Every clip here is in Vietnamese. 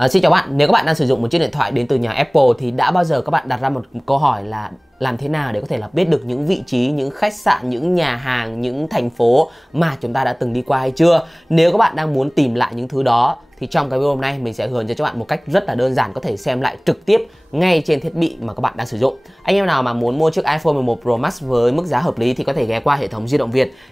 À, xin chào bạn, nếu các bạn đang sử dụng một chiếc điện thoại đến từ nhà Apple thì đã bao giờ các bạn đặt ra một câu hỏi là làm thế nào để có thể là biết được những vị trí, những khách sạn, những nhà hàng, những thành phố mà chúng ta đã từng đi qua hay chưa? Nếu các bạn đang muốn tìm lại những thứ đó thì trong cái video hôm nay mình sẽ hướng cho các bạn một cách rất là đơn giản có thể xem lại trực tiếp ngay trên thiết bị mà các bạn đang sử dụng. Anh em nào mà muốn mua chiếc iPhone 11 Pro Max với mức giá hợp lý thì có thể ghé qua hệ thống di động Việt.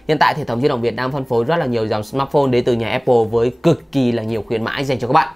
Hiện tại hệ thống di động Việt đang phân phối rất là nhiều dòng smartphone đến từ nhà Apple với cực kỳ là nhiều khuyến mãi dành cho các bạn.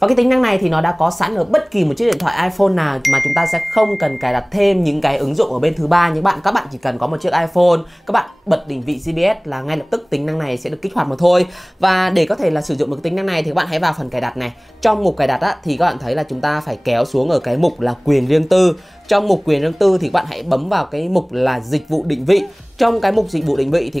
Và cái tính năng này thì nó đã có sẵn ở bất kỳ một chiếc điện thoại iPhone nào mà chúng ta sẽ không cần cài đặt thêm những cái ứng dụng ở bên thứ ba. Những bạn các bạn chỉ cần có một chiếc iPhone các bạn bật định vị GPS là ngay lập tức tính năng này sẽ được kích hoạt mà thôi. Và để có thể là sử dụng được tính năng này thì các bạn hãy vào phần cài đặt này. Trong mục cài đặt á, thì các bạn thấy là chúng ta phải kéo xuống ở cái mục là quyền riêng tư. Trong mục quyền riêng tư thì các bạn hãy bấm vào cái mục là dịch vụ định vị. Trong cái mục dịch vụ định vị thì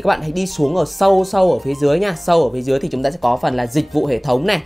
các bạn hãy đi xuống ở sâu sâu ở phía dưới nha. Sâu ở phía dưới thì chúng ta sẽ có phần là dịch vụ hệ thống này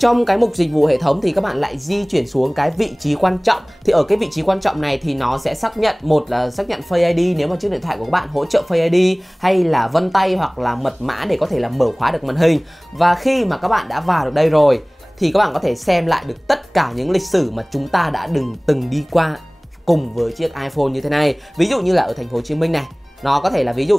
trong cái mục dịch vụ hệ thống thì các bạn lại di chuyển xuống cái vị trí quan trọng. Thì ở cái vị trí quan trọng này thì nó sẽ xác nhận, một là xác nhận Face ID nếu mà chiếc điện thoại của các bạn hỗ trợ Face ID hay là vân tay hoặc là mật mã để có thể là mở khóa được màn hình. Và khi mà các bạn đã vào được đây rồi, thì các bạn có thể xem lại được tất cả những lịch sử mà chúng ta đã đừng từng đi qua cùng với chiếc iPhone như thế này. Ví dụ như là ở thành phố Hồ Chí Minh này, nó có thể là ví dụ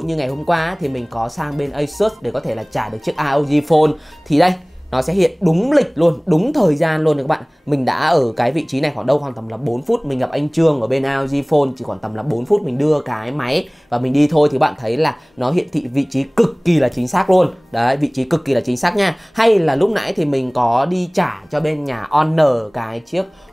như ngày hôm qua thì mình có sang bên Asus để có thể là trả được chiếc ROG phone. Thì đây nó sẽ hiện đúng lịch luôn đúng thời gian luôn các bạn. Mình đã ở cái vị trí này khoảng đâu? Khoảng tầm là 4 phút. Mình gặp anh Trương ở bên LG Phone chỉ khoảng tầm là 4 phút mình đưa cái máy và mình đi thôi. Thì bạn thấy là nó hiện thị vị trí cực kỳ là chính xác luôn. Đấy vị trí cực kỳ là chính xác nha. Hay là lúc nãy thì mình có đi trả cho bên nhà Honor cái chiếc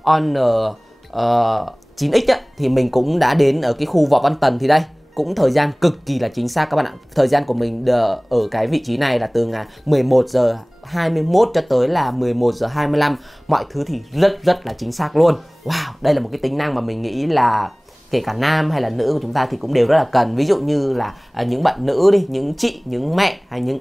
Honor uh, ờ, 9X á, thì mình cũng đã đến ở cái khu Võ Văn Tần thì đây. Cũng thời gian cực kỳ là chính xác các bạn ạ. Thời gian của mình ở cái vị trí này là từ ngày 11 giờ 21 cho tới là 11 giờ 25 Mọi thứ thì rất rất là chính xác luôn. Wow, đây là một cái tính năng mà mình nghĩ là kể cả nam hay là nữ của chúng ta thì cũng đều rất là cần. Ví dụ như là à, những bạn nữ đi những chị những mẹ hay những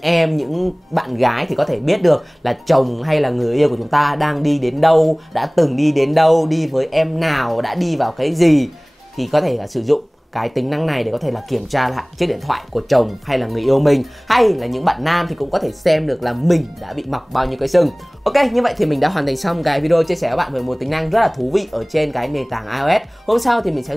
em những bạn gái thì có thể biết được là chồng hay là người yêu của chúng ta đang đi đến đâu đã từng đi đến đâu đi với em nào đã đi vào cái gì thì có thể là sử dụng cái tính năng này để có thể là kiểm tra lại chiếc điện thoại của chồng hay là người yêu mình, hay là những bạn nam thì cũng có thể xem được là mình đã bị mọc bao nhiêu cái sừng. Ok, như vậy thì mình đã hoàn thành xong cái video chia sẻ với bạn về một tính năng rất là thú vị ở trên cái nền tảng iOS. Hôm sau thì mình sẽ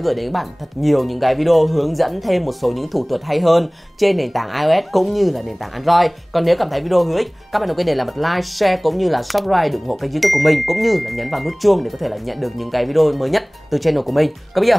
gửi đến các bạn thật nhiều những cái video hướng dẫn thêm một số những thủ thuật hay hơn trên nền tảng iOS cũng như là nền tảng Android. Còn nếu cảm thấy video hữu ích, các bạn đừng quên để làm một like, share cũng như là subscribe ủng hộ kênh youtube của mình cũng như là nhấn vào nút chuông để có thể là nhận được những cái video mới nhất từ channel của mình. Còn bây giờ,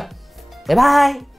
bye bye!